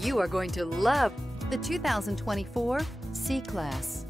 You are going to love the 2024 C-Class.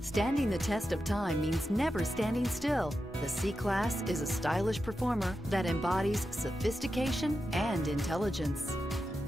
Standing the test of time means never standing still. The C-Class is a stylish performer that embodies sophistication and intelligence.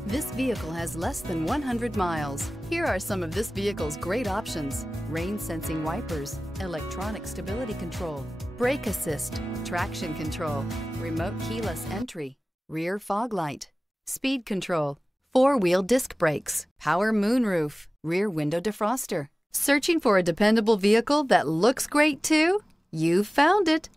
This vehicle has less than 100 miles. Here are some of this vehicle's great options. Rain sensing wipers, electronic stability control, brake assist, traction control, remote keyless entry, rear fog light, speed control, four-wheel disc brakes, power moonroof, rear window defroster. Searching for a dependable vehicle that looks great too? You found it,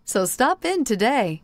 so stop in today.